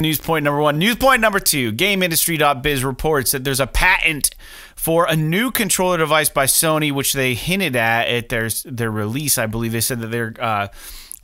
News point number one. News point number two. GameIndustry.biz reports that there's a patent for a new controller device by Sony, which they hinted at at their their release. I believe they said that they're uh,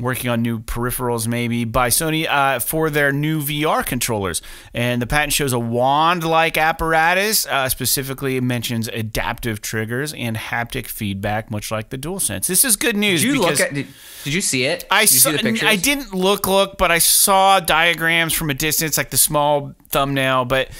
working on new peripherals, maybe by Sony uh, for their new VR controllers. And the patent shows a wand-like apparatus. Uh, specifically, mentions adaptive triggers and haptic feedback, much like the DualSense. This is good news. Did you look at? Did, did you see it? I did you saw, see the pictures? I didn't look look, but I saw diagrams from a distance, like the small thumbnail. But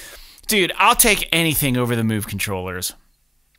dude, I'll take anything over the Move controllers.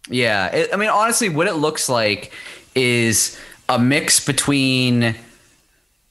Yeah, it, I mean, honestly, what it looks like is a mix between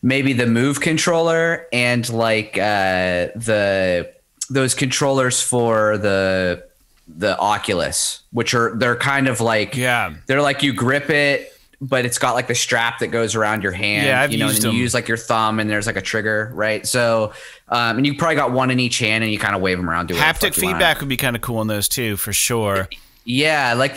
maybe the Move controller and like uh, the those controllers for the the Oculus, which are they're kind of like Yeah. they're like you grip it, but it's got like the strap that goes around your hand. Yeah, I've you know, used and them. you use like your thumb, and there's like a trigger, right? So, um, and you probably got one in each hand, and you kind of wave them around. Do Haptic fuck you want. feedback would be kind of cool in those too, for sure. Yeah, like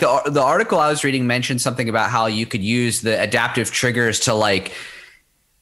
the the article I was reading mentioned something about how you could use the adaptive triggers to like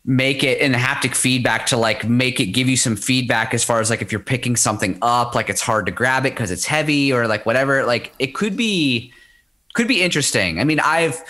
make it and haptic feedback to like make it give you some feedback as far as like if you're picking something up, like it's hard to grab it because it's heavy or like whatever. Like it could be could be interesting. I mean, I've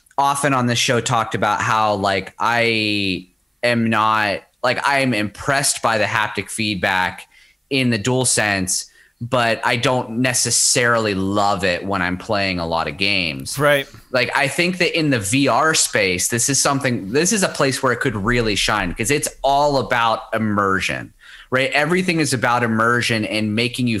often on this show talked about how like I am not like I am impressed by the haptic feedback in the DualSense, but I don't necessarily love it when I'm playing a lot of games. Right. Like I think that in the VR space, this is something this is a place where it could really shine because it's all about immersion. Right? Everything is about immersion and making you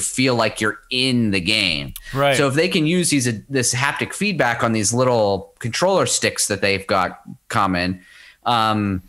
feel like you're in the game. Right. So if they can use these this haptic feedback on these little controller sticks that they've got common, um,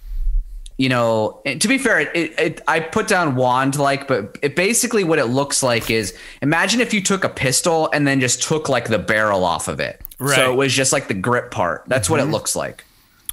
you know, to be fair, it, it, it I put down wand like, but it basically what it looks like is imagine if you took a pistol and then just took like the barrel off of it. Right. So it was just like the grip part. That's what it mm-hmm. looks like.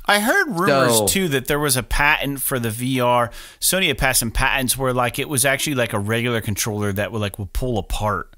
I heard rumors So- too that there was a patent for the VR. Sony had passed some patents where like it was actually like a regular controller that would like would pull apart.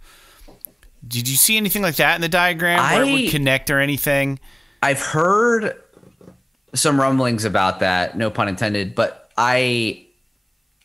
Did you see anything like that in the diagram where it would connect or anything? I've heard some rumblings about that, no pun intended, but I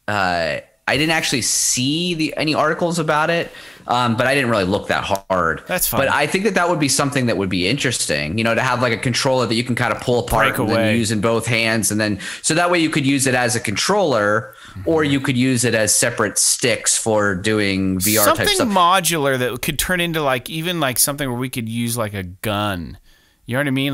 uh I didn't actually see the any articles about it, um, but I didn't really look that hard. That's fine. But I think that that would be something that would be interesting, you know, to have like a controller that you can kind of pull apart Break and then use in both hands, and then so that way you could use it as a controller, or you could use it as separate sticks for doing VR type something stuff. modular that could turn into like even like something where we could use like a gun. You know what I mean?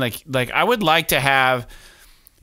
Like like I would like to have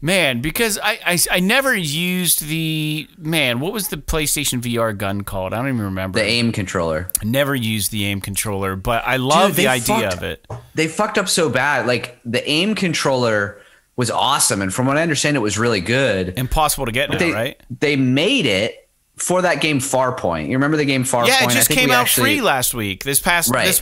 man because I, I I never used the man. What was the PlayStation VR gun called? I don't even remember. the aim controller. I never used the aim controller, but I love they the idea fucked- of it. they fucked up so bad. Like the aim controller was awesome, and from what I understand, it was really good. Impossible to get now, they right? they made it for that game Farpoint. You remember the game Farpoint? Yeah, it just came out actually- free last week. This past Right. this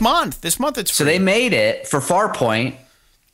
month. This month it's So free. they made it for Farpoint,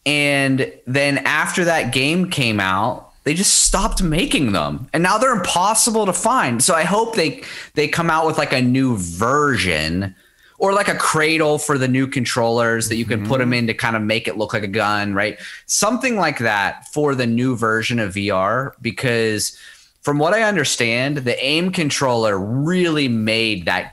and then after that game came out, they just stopped making them, and now they're impossible to find. So I hope they they come out with like a new version. Or like a cradle for the new controllers that you can put mm-hmm. them in to kind of make it look like a gun, right? Something like that for the new version of VR, because from what I understand, the aim controller really made that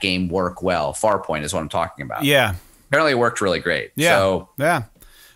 game work well. Farpoint is what I'm talking about. yeah. Apparently, it worked really great. Yeah. So yeah.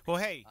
Well, hey.